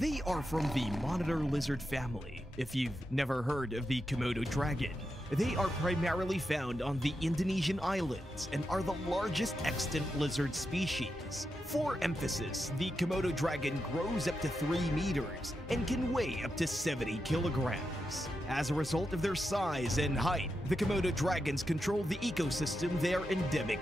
They are from the monitor lizard family, if you've never heard of the Komodo dragon. They are primarily found on the Indonesian islands and are the largest extant lizard species. For emphasis, the Komodo dragon grows up to 3 meters and can weigh up to 70 kilograms. As a result of their size and height, the Komodo dragons control the ecosystem they are endemic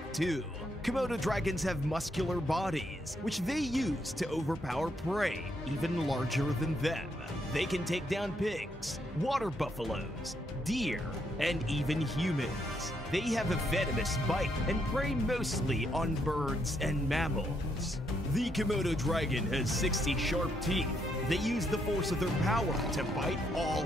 to. Komodo dragons have muscular bodies, which they use to overpower prey even larger than them. They can take down pigs, water buffaloes, deer, and even humans. They have a venomous bite and prey mostly on birds and mammals. The Komodo dragon has 60 sharp teeth. They use the force of their power to bite all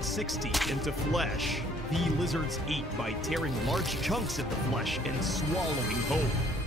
60 into flesh. The lizards eat by tearing large chunks of the flesh and swallowing whole.